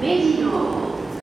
Meditou.